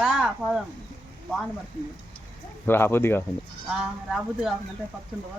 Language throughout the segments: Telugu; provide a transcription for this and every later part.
రా పోదాం. బాగుంది పడుతుంది రాబోద్ది కాకుండా. రాబుద్ది కాకుండా పచ్చుండవా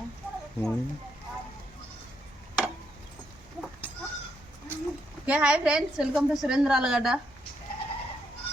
okay hi friends. Welcome to Surendra Allagadda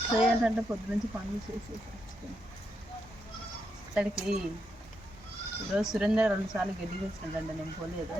so ఏంటంటే పొద్దు నుంచి పనులు చేసి ఇక్కడికి ఈరోజు సురేంద్ర రెండు సార్లు గడ్డి చేసిందండి నేను పోలేదు.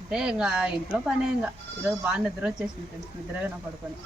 అంటే ఇంకా ఇంట్లో పనే ఇంకా. ఈరోజు బాగా నిద్ర వచ్చేసింది ఫ్రెండ్స్. నిద్రగా పడుకొని.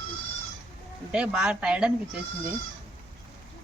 అంటే బాగా టైర్డ్ అనిపించేసింది.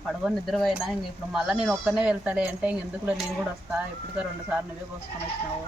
పడుకొని నిద్రపోయినా ఇంక ఇప్పుడు మళ్ళీ నేను ఒక్కనే వెళ్తాడే అంటే ఇంక ఎందుకులే నేను కూడా వస్తా? ఎప్పటికో రెండు సార్లు నువ్వే కోసుకొని వచ్చినావు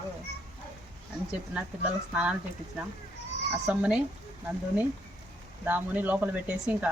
అని చెప్పిన పిల్లలకు స్నానాలు చేయించిన అసమ్ముని నందుని దాముని లోపల పెట్టేసి ఇంకా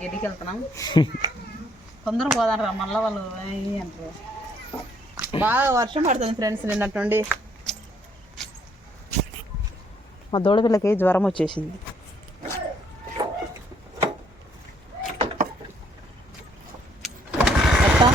గడ్డికి వెళ్తున్నాం. తొందర పోదాం రా మళ్ళీ వాళ్ళు అంటారు. బాగా వర్షం పడుతుంది ఫ్రెండ్స్ నిన్నటి నుండి. మా దూడ పిల్లకి జ్వరం వచ్చేసింది ఎట్టా?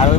అరవై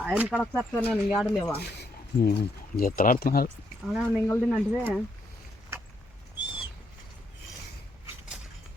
ఆయన కడకు చెప్తాను నేను ఆడలేవా? ఎత్తలాడుతున్నారు అవునా నింగల్ తినంటే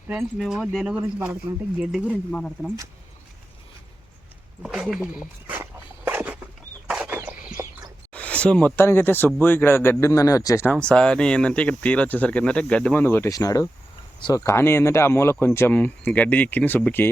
ఫ్రెండ్స్ మేము దేని గురించి మాట్లాడుతున్నాం అంటే గడ్డి గురించి మాట్లాడుతున్నాం. గడ్డి గురించి. సో మొత్తానికి అయితే సుబ్బు ఇక్కడ గడ్డి ఉందని వచ్చేసినాం. కానీ ఏంటంటే ఇక్కడ తీర వచ్చేసరికి ఏంటంటే గడ్డి మందు కొట్టేసినాడు. సో కానీ ఏంటంటే ఆ మూల కొంచెం గడ్డి చిక్కింది సుబ్బుకి.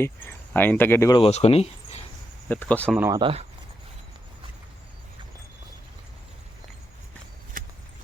ఆ ఇంత గడ్డి కూడా కోసుకొని ఎత్తుకొస్తుంది అనమాట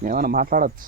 ఏమన్నా మాట్లాడచ్చు.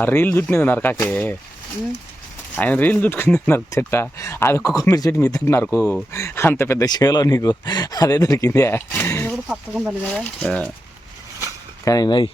ఆ రీల్ చుట్టినది నరకాకే. ఆయన రీల్ చుట్టుకుంది నరకు తిట్ట అది ఒక్క కొమ్మిడి చెట్టు మీ తిట్ట నరకు అంత పెద్ద షేలో నీకు అదే దొరికిందే. కానీ నై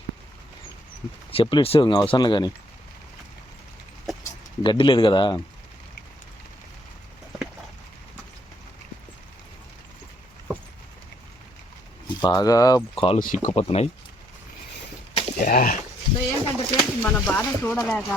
చెప్పులు ఇచ్చు ఇంకా అవసరం లేదు కానీ. గడ్డి లేదు కదా. బాగా కాళ్ళు సిక్కుపోతున్నాయి. సో ఏంటంటే ఫ్రెండ్స్ మన బాధ చూడలేక.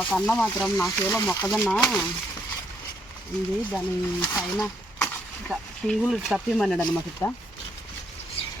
ఒక అన్న మాత్రం నా చేలో మొక్కజొన్న ఉంది దాని పైన ఇంకా తీగులు తప్పిమన్నాడు అనమాట ఇట్లా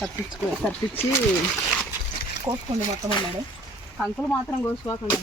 తప్పించుకో తప్పించి కోసుకోండి మొత్తం అన్నాడు కంకులు మాత్రం కోసుకోకుండా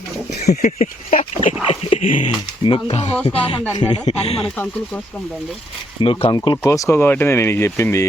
కంకులు కోసుకోకుండా అన్నాడు కానీ మన కంకులు కోసుకోండి నువ్వు కంకులు కోసుకో కాబట్టి నేను నీకు చెప్పింది.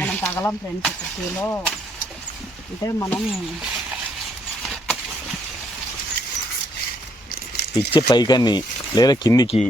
మనం తగలం ఫ్రెండ్స్ ఒక చేలో అంటే మనం ఇచ్చే పైకన్ని లేదా కిందికి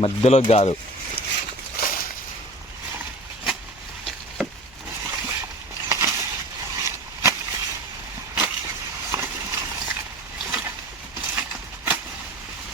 మధ్యలో కాదు ఉమ్, ఒక వేసుకుంటాను మళ్ళీ పని తెచ్చి నువ్వు ఆయనతో కూడా కష్టపడదు వా ఆయనతో కూడా నీకు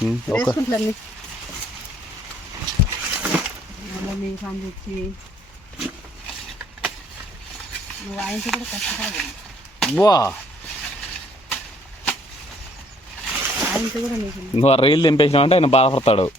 నువ్వు ఆ రైలు ఆయన బాధపడతాడు.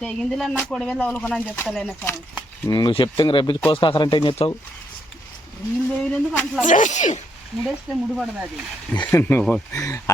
తెగిందిలే నా కొడివేలు అవలుకున్నాను చెప్తలేను సార్ నువ్వు చెప్తే రేపు కోసుకాకరంటే ఏం చెప్తావు?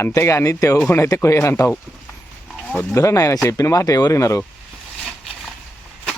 అంతేగాని తెవకుండా అయితే కొయ్యనంటావు వద్దురా నాయన చెప్పిన మాట ఎవరు వినరు.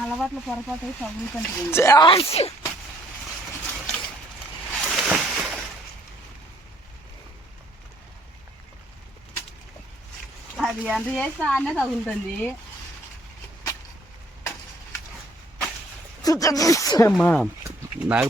అలవాట్లు పొరపాటు అది ఎంత చేసినా అన్నే తగులుతుంది నాకు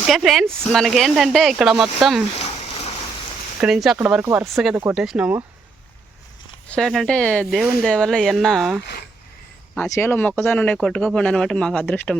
ఓకే ఫ్రెండ్స్ మనకేంటంటే ఇక్కడ మొత్తం ఇక్కడ నుంచి అక్కడ వరకు వరుసగా కొట్టేసినాము. సో ఏంటంటే దేవుని దయ వల్ల ఎన్న ఆ చేలో మొక్కజొన్న ఉండే కొట్టుకోపోండి అనమాట మాకు అదృష్టం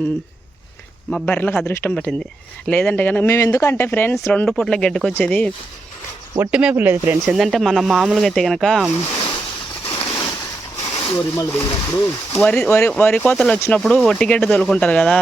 మా బర్రెలకు అదృష్టం పట్టింది. లేదంటే కనుక మేము ఎందుకంటే ఫ్రెండ్స్ రెండు పూట్ల గడ్డకొచ్చేది. ఒట్టి మేపు లేదు ఫ్రెండ్స్. ఎందుకంటే మన మామూలుగా అయితే కనుక వరి వరి వరి కోతలు వచ్చినప్పుడు ఒట్టిగడ్డ తోలుకుంటారు కదా.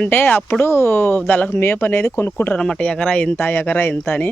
అంటే అప్పుడు దానికి మేపు అనేది కొనుక్కుంటారు అనమాట ఎకరా ఇంత ఎకరా ఇంత అని.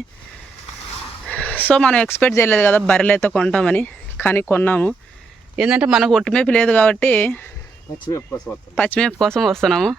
సో మనం ఎక్స్పెక్ట్ చేయలేదు కదా బర్రెలైతే కొంటామని కానీ కొన్నాము. ఏంటంటే మనకు ఒట్టుమేపు లేదు కాబట్టి పచ్చిమిరప కోసం వస్తున్నాము.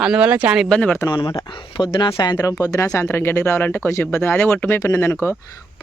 అందువల్ల చాలా ఇబ్బంది పడుతున్నాం అనమాట పొద్దున సాయంత్రం పొద్దున సాయంత్రం గడ్డికి రావాలంటే కొంచెం ఇబ్బంది. అదే ఒట్టుమేపు ఉన్నది అనుకో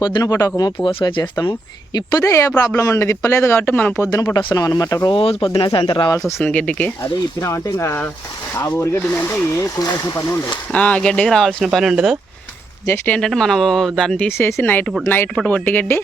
పొద్దున పూట ఒక మోపు కోసుగా చేస్తాము. ఇప్పుదే ఏ ప్రాబ్లం ఉండదు. ఇప్పలేదు కాబట్టి మనం పొద్దున పూట వస్తున్నాం అనమాట రోజు పొద్దున సాయంత్రం రావాల్సి వస్తుంది గడ్డికి. అదే ఇప్పినామంటే ఇంకా ఆ ఊరిగడ్డి అంటే ఏ పని ఉండదు. ఆ, గడ్డికి రావాల్సిన పని ఉండదు. జస్ట్ ఏంటంటే మనం దాన్ని తీసేసి నైట్ పూట నైట్ పూట ఒట్టిగడ్డి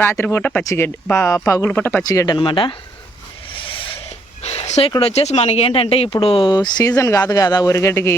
రాత్రిపూట పచ్చిగడ్డి పగులు పూట పచ్చిగడ్డి అనమాట సో ఇక్కడ వచ్చేసి మనకి ఏంటంటే ఇప్పుడు సీజన్ కాదు కదా ఒరిగడ్డికి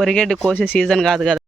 వరిగడ్డి కోసే సీజన్ కాదు కదా.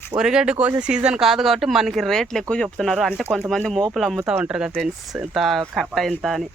వరిగడ్డి కోసే సీజన్ కాదు కాబట్టి మనకి రేట్లు ఎక్కువ చెప్తున్నారు. అంటే కొంతమంది మోపులు అమ్ముతూ ఉంటారు కదా ఫ్రెండ్స్ ఇంత కట్ట ఇంత అని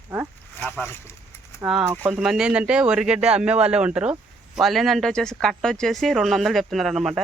కొంతమంది ఏంటంటే ఒరిగడ్డి అమ్మే వాళ్ళే ఉంటారు. వాళ్ళు ఏంటంటే వచ్చేసి కట్ట వచ్చేసి రెండు వందలు చెప్తున్నారు అనమాట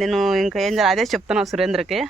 నేను ఇంకా ఏం చేయాలి? అదే చెప్తున్నాను సురేంద్రకి.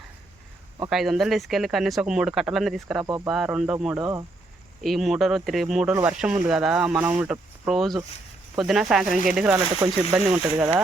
ఒక ఐదు వందలు తీసుకెళ్ళి కనీసం ఒక మూడు కట్టలన్నీ తీసుకురా పోబ్బా రెండో మూడో. ఈ మూడో రోజు తిరిగి మూడు రోజులు వర్షం ఉంది కదా మనం రోజు పొద్దున సాయంత్రం గడ్డికి రావాలంటే కొంచెం ఇబ్బంది ఉంటుంది కదా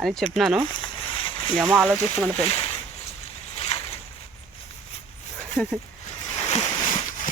అని చెప్పినాను. ఏమో ఆలోచిస్తున్నాను ఫ్రెండ్స్.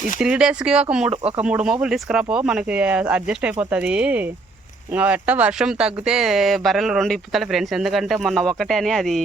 ఈ త్రీ డేస్కి ఒక మూడు ఒక మూడు మోపులు తీసుకురాపో మనకి అడ్జస్ట్ అయిపోతుంది. ఎట్ట వర్షం తగ్గితే బర్రెలు రెండు ఇప్పుతాయి ఫ్రెండ్స్ ఎందుకంటే మొన్న ఒకటే అని అది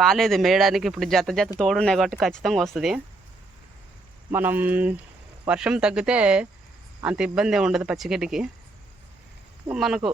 రాలేదు మేయడానికి. ఇప్పుడు జత జత తోడున్నాయి కాబట్టి ఖచ్చితంగా వస్తుంది. మనం వర్షం తగ్గితే అంత ఇబ్బంది ఉండదు పచ్చిగడ్డికి. మనకు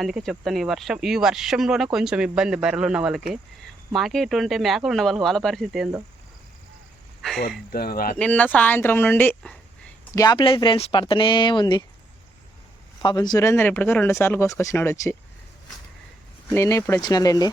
అందుకే చెప్తాను ఈ వర్షం ఈ వర్షంలోనే కొంచెం ఇబ్బంది బర్రెలు ఉన్న వాళ్ళకి. మాకే ఇటువంటి మేకలు ఉన్న వాళ్ళకి వాళ్ళ పరిస్థితి ఏందో. నిన్న సాయంత్రం నుండి గ్యాప్ లేదు ఫ్రెండ్స్ పడుతూనే ఉంది. పాపం సురేందర్ ఇప్పటికే రెండు సార్లు కోసుకొచ్చినాడు వచ్చి. నేనే ఇప్పుడు వచ్చినాలేండి.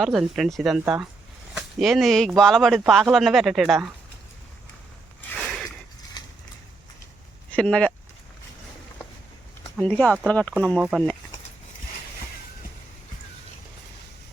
పడుతుంది ఫ్రెండ్స్ ఇదంతా. ఏంది బాలబడి పాకలు అన్నవి ఎట్టటేడా చిన్నగా. అందుకే అత్తలు కట్టుకున్నాం మోపన్నే.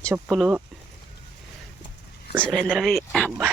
చెప్పులు. సురేంద్రవి అబ్బా.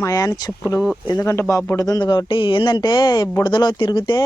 మయాని చెప్పులు ఎందుకంటే బాగా బుడదుంది కాబట్టి ఏంటంటే బుడదలో తిరిగితే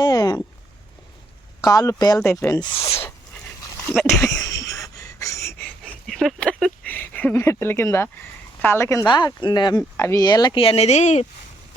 కాళ్ళు పేలుతాయి ఫ్రెండ్స్. మెట్టల కింద కాళ్ళ కింద అవి ఏళ్ళకి అనేది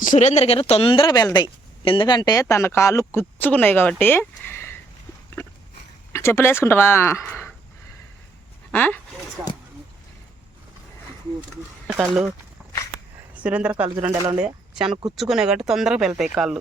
సురేందర్ గారు తొందరగా వెళ్తాయి ఎందుకంటే తన కాళ్ళు కుచ్చుకున్నాయి కాబట్టి. చెప్పులు వేసుకుంటావా? కాళ్ళు సురేంద్ర కాళ్ళు చూడండి ఎలా ఉండే చాలా కుచ్చుకునే కాబట్టి తొందరగా వెళ్తాయి కాళ్ళు.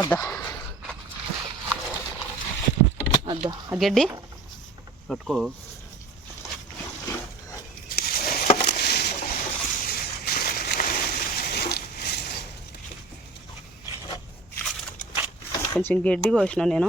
అద్దా. అద్దా. ఆ గడ్డి? పట్టుకో. కొంచెం గడ్డి కోసిన నేను.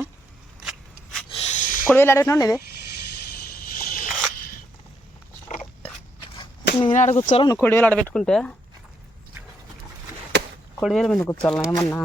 కొడివేలు అడగటం ఇది ఆడ కూర్చోవాలి? నువ్వు కొడివేలు ఆడ పెట్టుకుంటే? కొడివేల మీద కూర్చోాలి ఏమన్నా?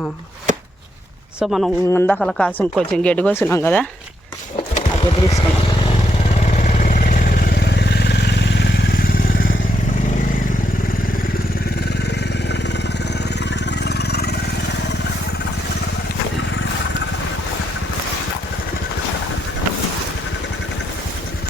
సో మనం ఇందాకలా కాసం కొంచెం గడ్డి కోసినాం కదా ఆ గడ్డి తీసుకున్నాం.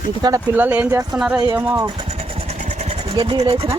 ఇంటికాడ పిల్లలు ఏం చేస్తున్నారో ఏమో గడ్డి ఇడేసిన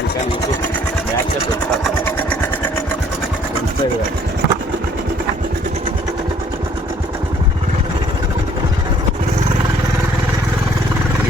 ఇంకా నీకు బ్యాక్ సైడ్ దొరుకుతుంది ఫ్రంట్ సైడ్ కాదు.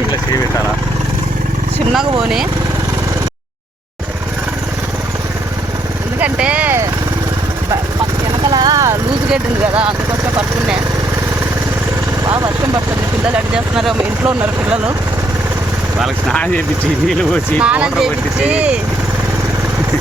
ఇట్లా చేయి పెట్టాలా చిన్నగా పోని ఎందుకంటే బ- పక్క వెనకాల లూజ్ గడ్డి ఉంది కదా అందుకోసం పట్టుకునే. బాగా వర్షం పడుతుంది పిల్లలు ఎడ్ చేస్తున్నారు ఇంట్లో ఉన్నారు పిల్లలు. వాళ్ళకి స్నానం చేపించి నీళ్ళు పోసి స్నానం చేపించి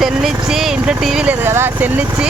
సెల్ ఇచ్చి ఇంట్లో టీవీ లేదు కదా సెల్ ఇచ్చి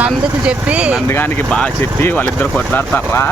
నందుకు చెప్పి. నందగానికి బాగా చెప్పి వాళ్ళిద్దరు కొట్లాడతారా?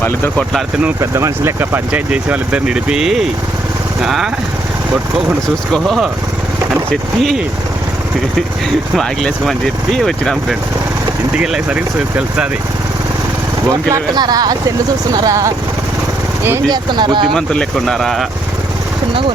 వాళ్ళిద్దరు కొట్లాడితే నువ్వు పెద్ద మనిషి లెక్క పంచాయతీ చేసి వాళ్ళిద్దరు నిడిపి కొట్టుకోకుండా చూసుకో అని చెప్పి వాకిలేసుకోమని చెప్పి వచ్చినాం ఫ్రెండ్స్. ఇంటికి వెళ్ళేసరికి తెలుస్తుంది. సెల్లు చూస్తున్నారా? ఏం చేస్తున్నారా? బుద్ధిమంతులు లెక్క ఉన్నారా చిన్నగా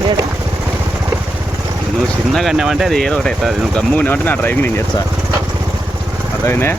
నువ్వు చిన్నగా అన్నావంటే అది ఏదో ఒకటి అవుతుంది. నువ్వు గమ్ము ఉన్నావంటే నా డ్రైవింగ్ నేను చేస్తా. అర్థమైందే?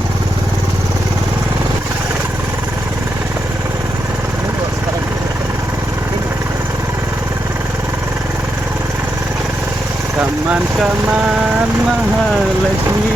కమాన్ కమాన్ మహాలక్ష్మి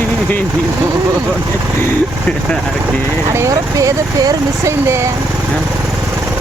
ఆడ ఎవరో పేద పేరు మిస్ అయింది.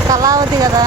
కళావతి కదా.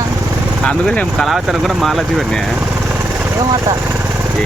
అందుకని నేను కళావతి అనుకున్న మాలజీ అన్నీ ఏమట?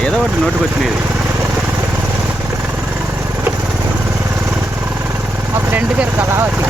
ఏదో ఒకటి నోటికి వచ్చినది మా ఫ్రెండ్ పేరు కళావతి.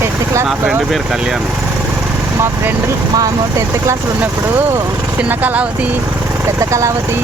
టెన్త్ నా క్లాస్ ఫ్రెండ్ పేరు కళ్యాణ్. మా ఫ్రెండ్ మా టెన్త్ క్లాస్లో ఉన్నప్పుడు చిన్న కళావతి పెద్ద కళావతి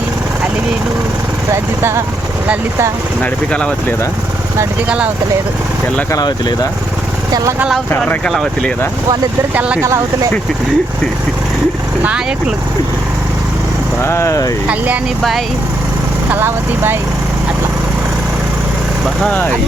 అలివీలు రజిత లలిత. నడిపి కళావతి లేదా? నడిపి కళావతి లేదు. తెల్ల కళావతి లేదా? తెల్ల కళావతి కర్ర కళావతి లేదా? వాళ్ళిద్దరు తెల్ల కళావతులే. నాయకులు. Bye. Kalyani bye Kalavathi bye అట్లా. బాయ్.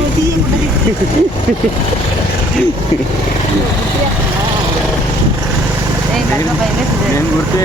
నేను గుర్తే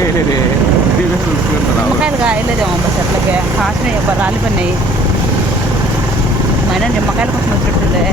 నిమ్మకాయలు కాయలేదేమో అబ్బా చెట్లకి కాసినాయి అబ్బా రాలిపోయినాయి మైన నిమ్మకాయల కోసం వచ్చినట్టుండే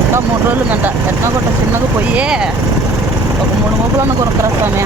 ఇంకా మూడు రోజులు గంట ఎట్లా కొట్ట చిన్నగా పోయే. ఒక మూడు మూపులన్న కొనుక్కరస్తామే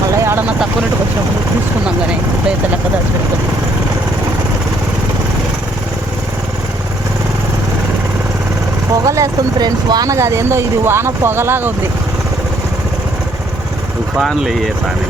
మళ్ళీ ఆడన్నా తక్కువ రేటుకి వచ్చినప్పుడు తీసుకుందాం కానీ ఇప్పుడైతే లెక్క దాచి పెడతాం పొగలేస్తుంది ఫ్రెండ్స్ వాన కాదు ఏందో ఇది వాన పొగలాగా ఉంది. తుఫాన్లు అయ్యే సాని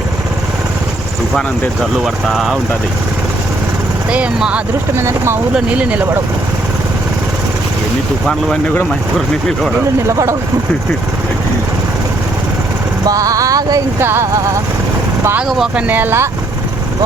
తుఫాన్ అంతే జల్లు పడతా ఉంటుంది. అంటే మా అదృష్టం ఏంటంటే మా ఊర్లో నీళ్ళు నిలబడవు. ఎన్ని తుఫాన్లు అన్నీ కూడా మా ఊరు నీళ్ళు నీళ్ళు నిలబడవు. బాగా ఇంకా బాగా ఒక నెల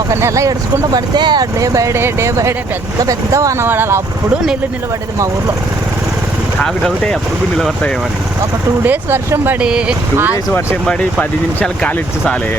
ఒక నెల ఏడ్చుకుంటూ పడితే day by day day by day పెద్ద పెద్ద వాన పడాలి. అప్పుడు నీళ్ళు నిలబడేది మా ఊర్లో. నాకు డౌటే ఎప్పుడు నిలబడతాయేమని. ఒక టూ డేస్ వర్షం పడి టూ డేస్ వర్షం పడి పది నిమిషాలు కాలిచ్చి సాలే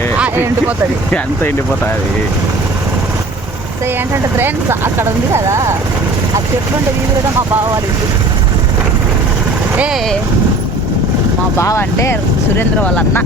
ఎండిపోతుంది. అంత ఎండిపోతుంది? సో ఏంటంటే ఫ్రెండ్స్ అక్కడ ఉంది కదా. ఆ చెట్లు ఉంటే వీధి కూడా మా బావ వాళ్ళ అంటే మా బావ అంటే సురేంద్ర వాళ్ళ అన్న.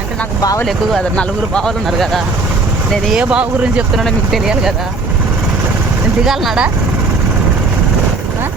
అంటే నాకు బావలు ఎక్కువ కదా నలుగురు బావలు ఉన్నారు కదా. నేను ఏ బావ గురించి చెప్తున్నానో మీకు తెలియాలి కదా. నేను దిగాలన్నాడా ఆ?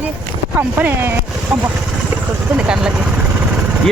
ఏ, కంపనే. అబ్బా కొట్టుకుంది కళ్ళకి.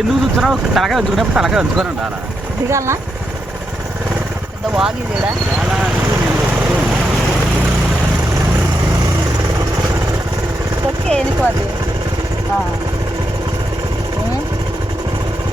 ఎందుకు చూస్తున్నావు? తలగా ఉంచుకున్నప్పుడు తలగా ఉంచుకొని ఉండాలా దిగాలనా? పెద్ద వాగి తీడా తొక్కే ఎనికి అది?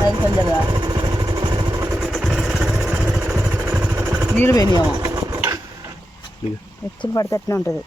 అది కొంచెంగా నీళ్ళు పోయినాయేమో ఎచ్చులు పడితే అట్నే ఉంటుంది.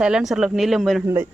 సైలెన్సర్లోకి నీళ్ళు ఏం పోయినట్టుంది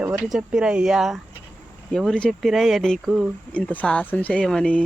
ఎవరు చెప్పిరా అయ్యా? ఎవరు చెప్పిరా అయ్యా నీకు? ఇంత సాహసం చేయమని.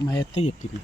మా అత్త చెప్పింది.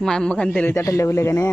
మా అమ్మకి అని తెలివితేటలు లేవులే కానీ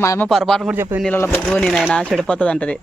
మా అమ్మ పొరపాటు కూడా చెప్పింది నీళ్ళలో బెగ్గు నేనైనా చెడిపోతుంది అంటది